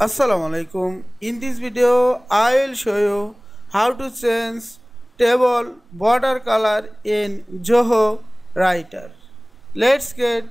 Assalamu alaikum. In this video, I will show you how to change table border color in Zoho Writer. Let's get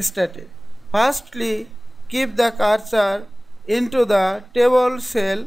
started. Firstly, keep the cursor into the table cell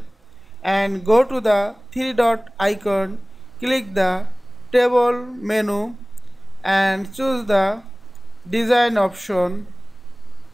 and go to the three dot icon. Click the table menu and choose the design option.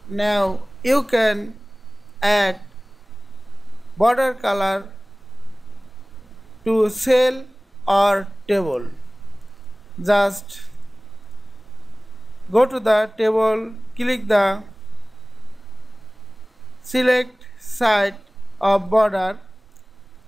Now you can add border color to cell or table. Just go to the table click the select side of border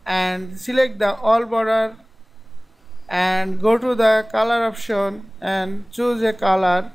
and select the all border and go to the color option and choose a color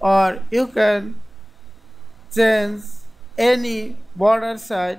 or you can change any border side.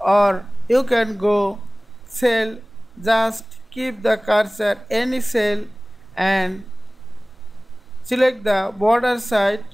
Or you can go cell just keep the cursor any cell and select the border side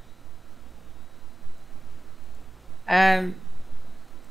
and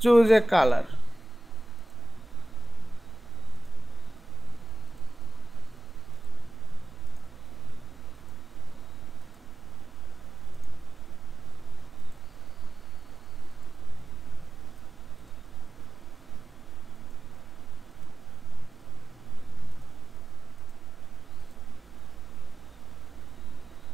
choose a color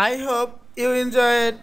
I hope you enjoyed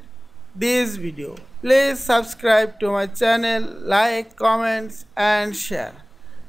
this video. Please subscribe to my channel, like, comments and share.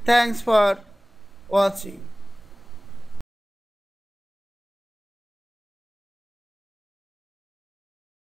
Thanks for watching.